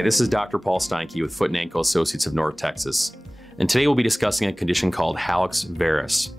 this is Dr. Paul Steinke with Foot and Ankle Associates of North Texas. And today we'll be discussing a condition called hallux varus.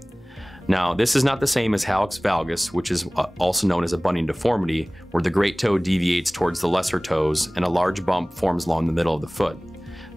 Now, this is not the same as hallux valgus, which is uh, also known as a bunion deformity, where the great toe deviates towards the lesser toes and a large bump forms along the middle of the foot.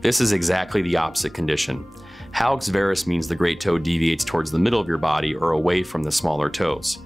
This is exactly the opposite condition. Hallux varus means the great toe deviates towards the middle of your body or away from the smaller toes.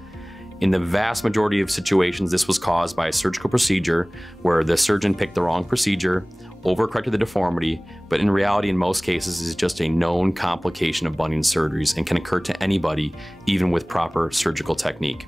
In the vast majority of situations, this was caused by a surgical procedure where the surgeon picked the wrong procedure, overcorrected the deformity, but in reality, in most cases, is just a known complication of bunion surgeries and can occur to anybody, even with proper surgical technique.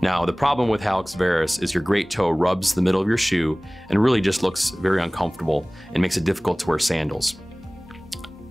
Now, the problem with hallux varus is your great toe rubs the middle of your shoe and really just looks very uncomfortable and makes it difficult to wear sandals.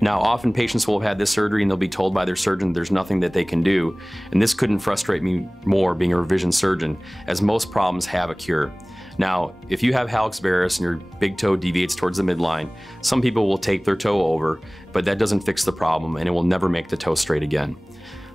Now, often patients will have had this surgery and they'll be told by their surgeon there's nothing that they can do. And this couldn't frustrate me more being a revision surgeon, as most problems have a cure. Now, if you have hallux varus and your big toe deviates towards the midline, some people will tape their toe over, but that doesn't fix the problem and it will never make the toe straight again.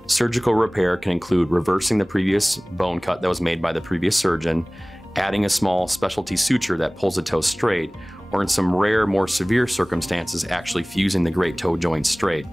Surgical repair can include reversing the previous bone cut that was made by the previous surgeon, adding a small specialty suture that pulls the toe straight, or in some rare, more severe circumstances, actually fusing the great toe joint straight.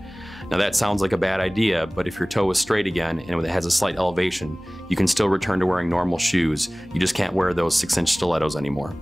Now that sounds like a bad idea, but if your toe is straight again and it has a slight elevation, you can still return to wearing normal shoes. You just can't wear those six inch stilettos anymore.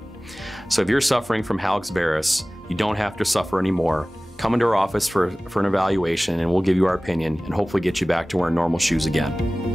So if you're suffering from hallux varus, you don't have to suffer anymore. Come into our office for, for an evaluation and we'll give you our opinion and hopefully get you back to wearing normal shoes again.